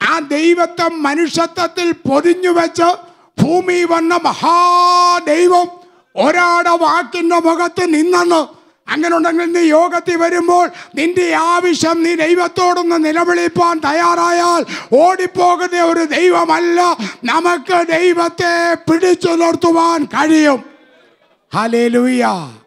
ആ ദൈവത്വം മനുഷ്യത്വത്തിൽ പൊതിഞ്ഞു വെച്ച് ഭൂമി വന്ന മഹാദൈവം ഒരാടെ വാക്കിന്റെ മുഖത്ത് നിന്നെന്ന് അങ്ങനെ ഉണ്ടെങ്കിൽ നീ യോഗത്തിൽ വരുമ്പോൾ നിന്റെ ആവശ്യം നീ ദൈവത്തോടൊന്ന് നിലവിളിപ്പാൻ തയ്യാറായാൽ ഓടിപ്പോകുന്ന ഒരു ദൈവമല്ല. നമുക്ക് ദൈവത്തെ പിടിച്ചു നിർത്തുവാൻ കഴിയും. ഹലേലൂയ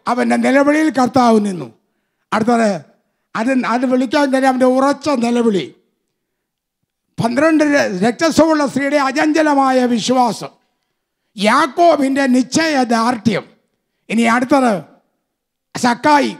അവന്റെ നിലവിളിയിൽ കർത്താവ് നിന്നു. അടുത്തത് അത് അത് വിളിക്കാൻ കഴിയും അവന്റെ ഉറച്ച നിലവിളി. പന്ത്രണ്ട് രക്തസ്വമുള്ള സ്ത്രീയുടെ അചഞ്ചലമായ വിശ്വാസം. യാക്കോബിന്റെ നിശ്ചയദാർഢ്യം. ഇനി അടുത്തത് സക്കായി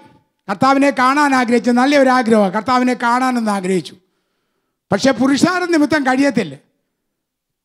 കർത്താവിനെ കാണാൻ ആഗ്രഹിച്ചു നല്ലൊരാഗ്രഹമാണ്. കർത്താവിനെ കാണാനെന്ന് ആഗ്രഹിച്ചു. പക്ഷെ പുരുഷാര നിമിത്തം കഴിയത്തില്ല.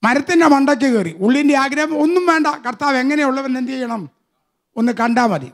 മരത്തിന്റെ മണ്ടയ്ക്ക് കയറി. ഉള്ളിന്റെ ആഗ്രഹം ഒന്നും വേണ്ട. കർത്താവ് എങ്ങനെയുള്ളവൻ എന്ത് ചെയ്യണം? ഒന്ന് കണ്ടാൽ മതി.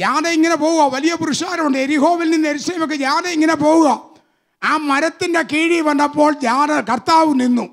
യാത ഇങ്ങനെ പോവുക. വലിയ പുരുഷാരമുണ്ട്. എരിഹോവിൽ നിന്ന് എരിശയമൊക്കെ യാത ഇങ്ങനെ പോവുക. ആ മരത്തിന്റെ കീഴിൽ വന്നപ്പോൾ ജാത കർത്താവ് നിന്നു.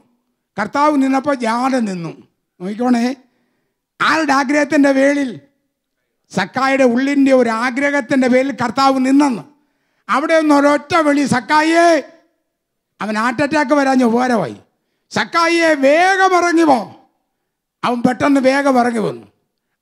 കർത്താവ് നിന്നപ്പോൾ ജാത നിന്നു. നോക്കിക്കോണേ. ആരുടെ ആഗ്രഹത്തിന്റെ വേളിൽ? സക്കായുടെ ഉള്ളിന്റെ ഒരു ആഗ്രഹത്തിന്റെ പേരിൽ കർത്താവ് നിന്നെന്ന്. അവിടെ ഒന്ന് ഒരൊറ്റ വിളി സക്കായേ അവൻ ഹാർട്ട് അറ്റാക്ക് വരാഞ്ഞ ഉപകാരമായി. സക്കായിയെ വേഗം ഇറങ്ങി പോ അവൻ പെട്ടെന്ന് വേഗം ഇറങ്ങി വന്നു.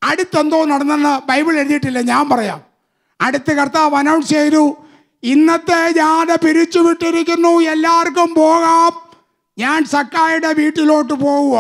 അടുത്തെന്തോ നടന്നെന്ന് ബൈബിൾ എഴുതിയിട്ടില്ല ഞാൻ പറയാം. അടുത്ത് കർത്താവ് അനൗൺസ് ചെയ്തു ഇന്നത്തെ ജാഥ പിരിച്ചുവിട്ടിരിക്കുന്നു എല്ലാവർക്കും പോകാം. ഞാൻ സക്കായുടെ വീട്ടിലോട്ട് പോവുക.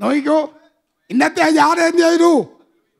നോക്കിക്കോ ഇന്നത്തെ ജാഥ എന്ത് ചെയ്തു?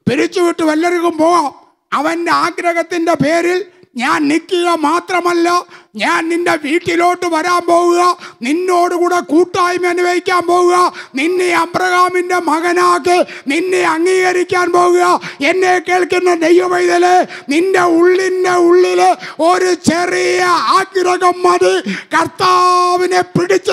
പിരിച്ചുവിട്ടു എല്ലാവർക്കും പോവാം? അവന്റെ ആഗ്രഹത്തിന്റെ പേരിൽ ഞാൻ നിൽക്കുക മാത്രമല്ല ഞാൻ നിന്റെ വീട്ടിലോട്ട് വരാൻ പോവുക നിന്നോടുകൂടെ കൂട്ടായ്മ അനുഭവിക്കാൻ പോവുക നിന്നെ അബ്രഹാമിന്റെ മകനാക്കി നിന്നെ അംഗീകരിക്കാൻ പോവുക. എന്നെ കേൾക്കുന്ന ദൈവമൈതൽ നിന്റെ ഉള്ളിന്റെ ഉള്ളിൽ ഒരു ചെറിയ ആഗ്രഹം മതി. കർത്താവിനെ പിടിച്ചു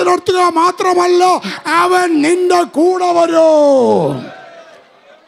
നിർത്തുക മാത്രമല്ല അവൻ നിന്റെ കൂടെ വരും.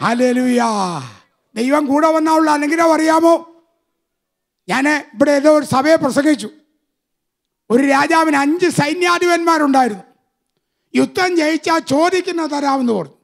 ഹല്ലേലൂയ. ദൈവം കൂടെ വന്നുള്ള അനുഗ്രഹം അറിയാമോ? ഞാൻ ഇവിടെ ഏതോ ഒരു സഭയെ പ്രസംഗിച്ചു. ഒരു രാജാവിന് അഞ്ച് സൈന്യാധിപന്മാരുണ്ടായിരുന്നു. യുദ്ധം ജയിച്ചാൽ ചോദിക്കുന്ന തരാമെന്ന് പറഞ്ഞു.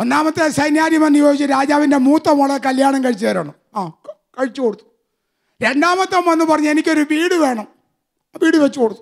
ഒന്നാമത്തെ സൈന്യാധിപൻ ചോദിച്ചു രാജാവിന്റെ മൂത്ത മോളെ കല്യാണം കഴിച്ചു തരണം? ആ കഴിച്ചു കൊടുത്തു. രണ്ടാമത്തവൻ വന്ന് പറഞ്ഞു എനിക്കൊരു വീട് വേണം. വീട് വെച്ചു കൊടുത്തു.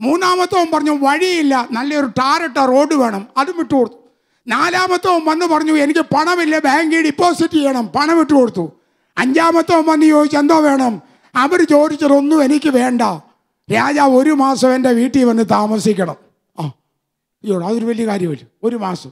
മൂന്നാമത്തവൻ പറഞ്ഞു വഴിയില്ല നല്ലൊരു ടാറിട്ട റോഡ് വേണം അതും വിട്ടു കൊടുത്തു. നാലാമത്തവൻ വന്ന് പറഞ്ഞു എനിക്ക് പണമില്ല ബാങ്കിൽ ഡിപ്പോസിറ്റ് ചെയ്യണം. പണം ഇട്ട് കൊടുത്തു. അഞ്ചാമത്തവൻ വന്ന് ചോദിച്ചു എന്തോ വേണം? അവർ ചോദിച്ചതൊന്നും എനിക്ക് വേണ്ട. രാജാവ് ഒരു മാസം എന്റെ വീട്ടിൽ വന്ന് താമസിക്കണം. ആ അയ്യോ അതൊരു വലിയ കാര്യമല്ല? ഒരു മാസം.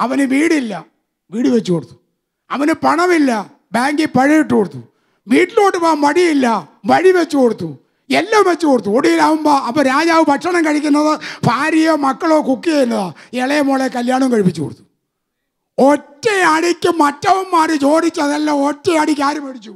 അവന് വീടില്ല. വീട് വെച്ച് കൊടുത്തു. അവന് പണമില്ല. ബാങ്കിൽ പഴയിട്ട് കൊടുത്തു. വീട്ടിലോട്ട് പോകാൻ മടിയില്ല. വഴി വെച്ച് കൊടുത്തു. എല്ലാം വെച്ച് കൊടുത്തു. ഒടിയിലാവുമ്പോൾ അപ്പോൾ രാജാവ് ഭക്ഷണം കഴിക്കുന്നത് ഭാര്യയോ മക്കളോ കുക്ക് ചെയ്യുന്നതോ ഇളയ മോളെ കല്യാണം കഴിപ്പിച്ചു കൊടുത്തു. ഒറ്റയടിക്ക് മറ്റവന്മാർ ചോദിച്ചതല്ല ഒറ്റയടിക്ക് ആര് മേടിച്ചു?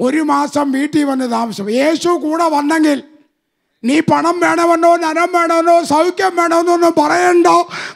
ഒരു മാസം വീട്ടിൽ വന്ന് താമസം യേശു കൂടെ വന്നെങ്കിൽ നീ പണം വേണമെന്നോ ധനം വേണമെന്നോ സൗഖ്യം വേണമെന്നൊന്നും പറയണ്ട.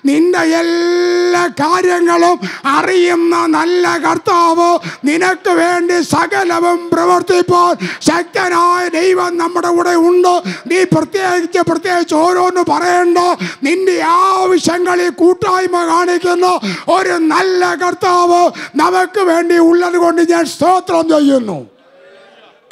നിന്റെ എല്ലാ കാര്യങ്ങളും അറിയുന്ന നല്ല കർത്താവ് നിനക്ക് വേണ്ടി സകലവും പ്രവർത്തിപ്പോൾ ശക്തനായ ദൈവം നമ്മുടെ കൂടെ ഉണ്ട്. നീ പ്രത്യേകിച്ച് പ്രത്യേകിച്ച് ഓരോന്ന് പറയണ്ട. നിന്റെ ആവശ്യങ്ങളിൽ കൂട്ടായ്മ കാണിക്കുന്ന ഒരു നല്ല കർത്താവ് നമുക്ക് വേണ്ടി ഉള്ളത് കൊണ്ട് ഞാൻ സ്തോത്രം ചെയ്യുന്നു.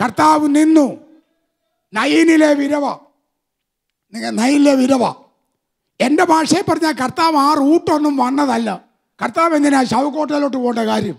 കർത്താവ് നിന്നു. നയിനിലെ വിരവ. നിങ്ങൾ നൈല വിരവ എന്റെ ഭാഷയിൽ പറഞ്ഞാൽ കർത്താവ് ആ റൂട്ടൊന്നും വന്നതല്ല. കർത്താവ് എന്തിനാ ശവക്കോട്ടയിലോട്ട് പോകേണ്ട കാര്യം?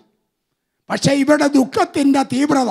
പക്ഷേ ഇവിടെ ദുഃഖത്തിന്റെ തീവ്രത.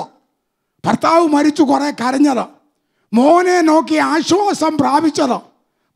ഭർത്താവ് മരിച്ചു കുറേ കരഞ്ഞത്. മോനെ നോക്കി ആശ്വാസം പ്രാപിച്ചത്.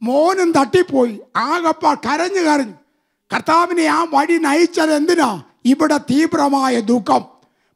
മോനും തട്ടിപ്പോയി. ആകപ്പ കരഞ്ഞു കരഞ്ഞു. കർത്താവിനെ ആ വഴി നയിച്ചത് എന്തിനാ? ഇവിടെ തീവ്രമായ ദുഃഖം.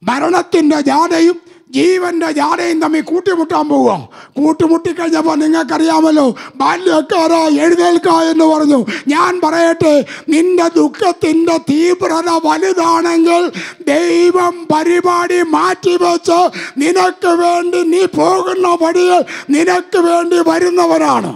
മരണത്തിന്റെ ജാഥയും ജീവന്റെ ജാടയും തമ്മിൽ കൂട്ടിമുട്ടാൻ പോവുക. കൂട്ടിമുട്ടിക്കഴിഞ്ഞപ്പോൾ നിങ്ങൾക്കറിയാമല്ലോ ബാല്യക്കാരാ എഴുന്നേൽക്ക എന്ന് പറഞ്ഞു. ഞാൻ പറയട്ടെ നിന്റെ ദുഃഖത്തിന്റെ തീവ്രത വലുതാണെങ്കിൽ ദൈവം പരിപാടി മാറ്റിവെച്ച് നിനക്ക് വേണ്ടി നീ പോകുന്ന വഴിയിൽ നിനക്ക് വേണ്ടി വരുന്നവരാണ്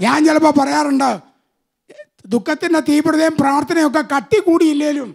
ഞാൻ ചിലപ്പോൾ പറയാറുണ്ട് ദുഃഖത്തിന്റെ തീവ്രതയും പ്രാർത്ഥനയൊക്കെ കട്ടി കൂടിയില്ലേലും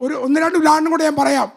ഒരു ഒന്ന് രണ്ട് ഉദാഹരണം കൂടെ ഞാൻ പറയാം.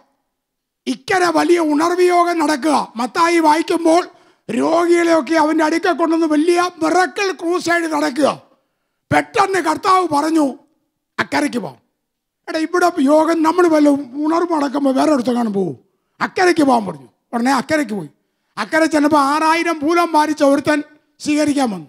ഇക്കരെ വലിയ ഉണർവിയോഗം നടക്കുക. മത്തായി വായിക്കുമ്പോൾ രോഗികളെയൊക്കെ അവന്റെ അടുക്ക കൊണ്ടുവന്ന് വലിയ മിറക്കൽ ക്രൂസൈഡ് നടക്കുക. പെട്ടെന്ന് കർത്താവ് പറഞ്ഞു അക്കരയ്ക്ക് പോകാം. എടാ ഇവിടെ യോഗം നമ്മൾ വല്ല ഉണർവ് നടക്കുമ്പോൾ വേറെ അടുത്തെങ്ങാനും പോകും അക്കരയ്ക്ക് പോകാൻ പറഞ്ഞു. ഉടനെ അക്കരയ്ക്ക് പോയി. അക്കരെ ചെന്നപ്പോൾ ആറായിരം പൂലം വാരിച്ച ഒരുത്തൻ സ്വീകരിക്കാൻ വന്നു.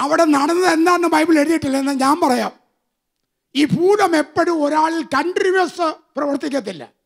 അവിടെ നടന്നത് എന്താണെന്ന് ബൈബിൾ എഴുതിയിട്ടില്ല എന്ന് ഞാൻ പറയാം. ഈ ഭൂതം എപ്പോഴും ഒരാളിൽ കണ്ടിന്യൂസ് പ്രവർത്തിക്കത്തില്ല.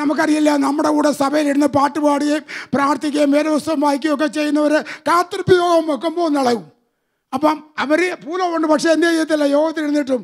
നമുക്കറിയില്ല നമ്മുടെ കൂടെ സഭയിലിരുന്ന് പാട്ട് പാടുകയും പ്രാർത്ഥിക്കുകയും വേദവസ്തം വായിക്കുകയും ഒക്കെ ചെയ്യുന്നവർ കാത്തിരിപ്പ് യോഗം വെക്കുമ്പോൾ ഇളകും അപ്പം അവർ ഭൂതമുണ്ട് പക്ഷേ എന്ത് ചെയ്യത്തില്ല? യോഗത്തിലിരുന്നിട്ടും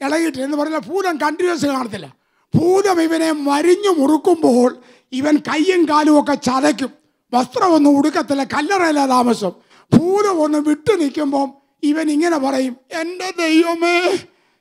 ഇളകിയിട്ട് എന്ന് പറഞ്ഞാൽ ഭൂതം കണ്ടിന്യൂസ് കാണത്തില്ല. ഭൂതം ഇവനെ മരിഞ്ഞു മുറുക്കുമ്പോൾ ഇവൻ കയ്യും കാലും ഒക്കെ ചതയ്ക്കും. വസ്ത്രമൊന്നും ഉടുക്കത്തില്ല കല്ലറയില്ല താമസം. ഭൂതം ഒന്ന് വിട്ടു നിൽക്കുമ്പം ഇവൻ ഇങ്ങനെ പറയും എന്റെ ദൈവമേ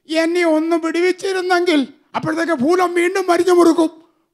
എന്നെ ഒന്ന് പിടിവിച്ചിരുന്നെങ്കിൽ അപ്പോഴത്തേക്ക് ഭൂതം വീണ്ടും മരിഞ്ഞു മുറുക്കും.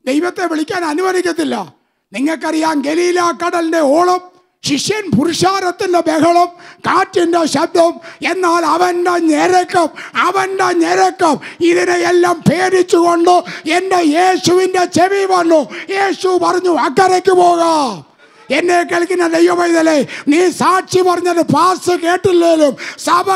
ദൈവത്തെ വിളിക്കാൻ അനുവദിക്കത്തില്ല. നിങ്ങൾക്കറിയാം ഗലീല കടലിന്റെ ഓളം ശിഷ്യൻ പുരുഷാരത്തിന്റെ ബഹളം കാറ്റിന്റെ ശബ്ദം എന്നാൽ അവന്റെ ഞെരക്കം അവന്റെ ഞെരക്കം ഇതിനെയെല്ലാം പേടിച്ചുകൊണ്ട് എന്റെ യേശുവിന്റെ ചെവി വന്നു. യേശു പറഞ്ഞു അക്കരയ്ക്ക് പോകാം. എന്നെ കേൾക്കുന്ന ദൈവമൈതലേ നീ സാക്ഷി പറഞ്ഞത് പാസ് കേട്ടില്ലേലും സഭ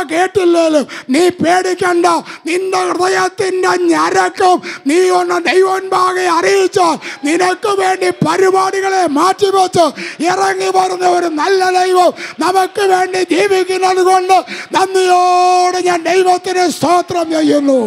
കേട്ടില്ലേലും നീ പേടിക്കണ്ട. നിന്റെ ഹൃദയത്തിന്റെ ഞരക്കും നീ ഒന്ന് ദൈവൻപാകെ അറിയിച്ചാൽ നിനക്ക് വേണ്ടി പരിപാടികളെ മാറ്റിവെച്ച് ഇറങ്ങി വരുന്ന ഒരു നല്ല ദൈവം നമുക്ക് വേണ്ടി ജീവിക്കുന്നത് കൊണ്ട് നന്ദിയോടെ ഞാൻ ദൈവത്തിന് സ്തോത്രം ചെയ്യുന്നു.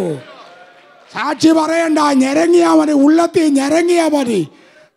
സാക്ഷി പറയണ്ട ഞെരങ്ങിയാൽ മതി ഉള്ളത്തിൽ ഞെരങ്ങിയാൽ മതി.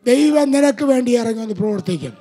ദൈവം നിനക്ക് വേണ്ടി ഇറങ്ങി വന്ന് പ്രവർത്തിക്കും.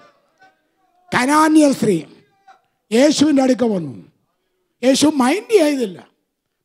കനാന്യ സ്ത്രീ യേശുവിന്റെ അടുക്ക വന്നു. യേശു മൈൻഡ് ചെയ്തില്ല.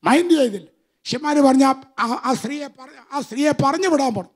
മൈൻഡ് ചെയ്തില്ല. ശിമാർ പറഞ്ഞ ആ- സ്ത്രീയെ പറഞ്ഞ ആ സ്ത്രീയെ പറഞ്ഞു വിടാൻ പറഞ്ഞു.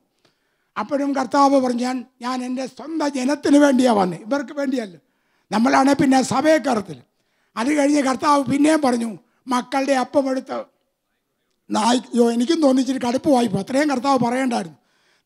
അപ്പോഴും കർത്താവ് പറഞ്ഞു ഞാൻ എന്റെ സ്വന്തം ജനത്തിന് വേണ്ടിയാണ് വന്നത് ഇവർക്ക് വേണ്ടിയല്ല. നമ്മളാണെ പിന്നെ സഭയെ കയറത്തിൽ അത് കഴിഞ്ഞ് കർത്താവ് പിന്നെയും പറഞ്ഞു മക്കളുടെ അപ്പം എടുത്ത് നായ് അയ്യോ എനിക്കും തോന്നിച്ചിട്ട് കടുപ്പ് വായ്പ അത്രയും കർത്താവ് പറയേണ്ടായിരുന്നു.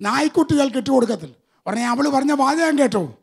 നായ്ക്കുട്ടികൾക്ക് ഇട്ട് കൊടുക്കത്തില്ല ഉടനെ അവൾ പറഞ്ഞ വാചകം കേട്ടോ.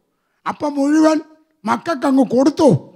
അപ്പം മുഴുവൻ മക്കൾക്ക് അങ്ങ് കൊടുത്തു.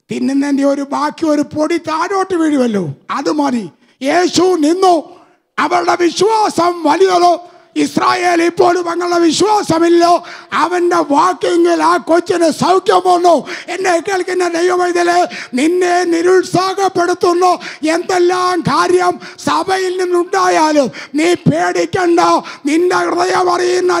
തിന്നുന്നതിന്റെ ഒരു ബാക്കി ഒരു പൊടി താഴോട്ട് വീഴുമല്ലോ അത് മതി. യേശു നിന്നു. അവളുടെ വിശ്വാസം വലിയതോ ഇസ്രായേൽ ഇപ്പോഴും അങ്ങനെ വിശ്വാസമില്ലോ. അവന്റെ വാക്കിങ്ങിൽ ആ കൊച്ചിന് സൗഖ്യം വന്നു. എന്നെ കേൾക്കുന്ന ദൈവവൈദ്യൽ നിന്നെ നിരുത്സാഹപ്പെടുത്തുന്നു. എന്തെല്ലാം കാര്യം സഭയിൽ നിന്നുണ്ടായാലും നീ പേടിക്കണ്ട. നിന്റെ ഹൃദയം അറിയുന്ന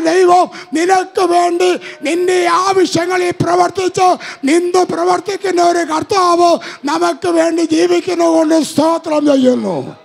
ദൈവം നിനക്ക് വേണ്ടി നിന്റെ ആവശ്യങ്ങളിൽ പ്രവർത്തിച്ച് നിന്ന് പ്രവർത്തിക്കുന്ന ഒരു കർത്താവ് നമുക്ക് വേണ്ടി ജീവിക്കുന്നതുകൊണ്ട് സ്തോത്രം ചെയ്യുന്നു.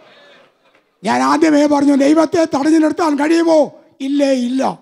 ഞാൻ ആദ്യമേ പറഞ്ഞു ദൈവത്തെ തടഞ്ഞു നിർത്താൻ കഴിയുമോ? ഇല്ലേ ഇല്ല.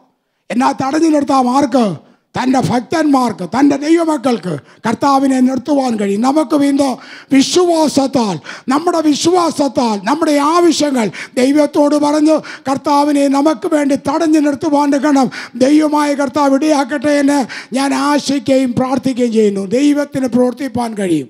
എന്നാൽ തടഞ്ഞു നിർത്താം ആർക്ക്? തന്റെ ഭക്തന്മാർക്ക് തന്റെ ദൈവമക്കൾക്ക് കർത്താവിനെ നിർത്തുവാൻ കഴിയും. നമുക്ക് വീണ്ടും വിശ്വാസത്താൽ നമ്മുടെ വിശ്വാസത്താൽ നമ്മുടെ ആവശ്യങ്ങൾ ദൈവത്തോട് പറഞ്ഞ് കർത്താവിനെ നമുക്ക് വേണ്ടി തടഞ്ഞു നിർത്തുവാൻ കണം ദൈവമായ കർത്താവ് ഇടയാക്കട്ടെ എന്ന് ഞാൻ ആശിക്കുകയും പ്രാർത്ഥിക്കുകയും ചെയ്യുന്നു. ദൈവത്തിന് പ്രവർത്തിപ്പാൻ കഴിയും.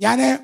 ഞാൻ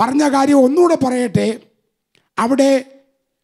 പറഞ്ഞ കാര്യം ഒന്നുകൂടെ പറയട്ടെ. അവിടെ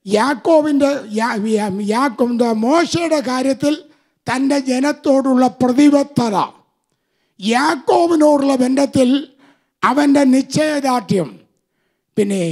യാക്കോവിന്റെ യാ- യാ- യാക്കോവിന്റെ മോശയുടെ കാര്യത്തിൽ തന്റെ ജനത്തോടുള്ള പ്രതിബദ്ധത യാക്കോവിനോടുള്ള ബന്ധത്തിൽ അവന്റെ നിശ്ചയദാർഢ്യം. പിന്നെ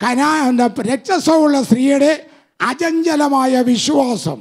കനാ എന്താ രക്ഷസമുള്ള സ്ത്രീയുടെ അചഞ്ചലമായ വിശ്വാസം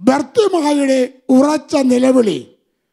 ബർത്തിമായുടെ ഉറച്ച നിലവിളി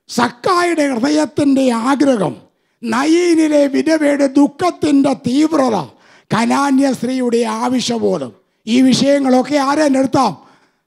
സക്കായുടെ ഹൃദയത്തിന്റെ ആഗ്രഹം നയീനിലെ വിധവയുടെ ദുഃഖത്തിന്റെ തീവ്രത കനാന്യ സ്ത്രീയുടെ ആവശ്യബോധം. ഈ വിഷയങ്ങളൊക്കെ ആരെ നിർത്താം?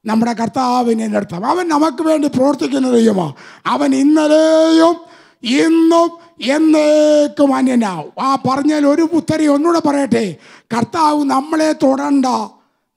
നമ്മുടെ കർത്താവിനെ നിർത്താം. അവൻ നമുക്ക് വേണ്ടി പ്രവർത്തിക്കുന്ന ദൈവമാണ് അവൻ ഇന്നലെയും ഇന്നും എന്നേക്കും അന്യനാവും. ആ പറഞ്ഞാൽ ഒരു പുത്തരി ഒന്നുകൂടെ പറയട്ടെ. കർത്താവ് നമ്മളെ തൊടണ്ട.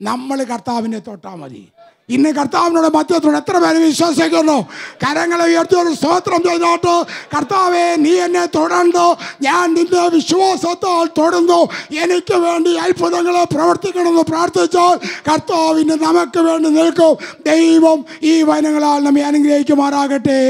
നമ്മൾ കർത്താവിനെ തൊട്ടാൽ മതി. ഇന്ന് കർത്താവിനോട് മധ്യത്തിനോട് എത്ര പേര് വിശ്വസിക്കുന്നു? കരങ്ങളെ ഉയർത്തി ഒരു സ്തോത്രം ചെയ്തോട്ട്. കർത്താവെ നീ എന്നെ തൊടണ്ടോ? ഞാൻ നിന്റെ വിശ്വാസത്താൽ തൊടുന്നു. എനിക്ക് വേണ്ടി അത്ഭുതങ്ങളെ പ്രവർത്തിക്കണമെന്ന് പ്രാർത്ഥിച്ചാൽ കർത്താവിന് നമുക്ക് വേണ്ടി നിൽക്കും. ദൈവം ഈ വനങ്ങളാൽ നമ്മെ അനുഗ്രഹിക്കുമാറാകട്ടെ.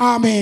ആമേ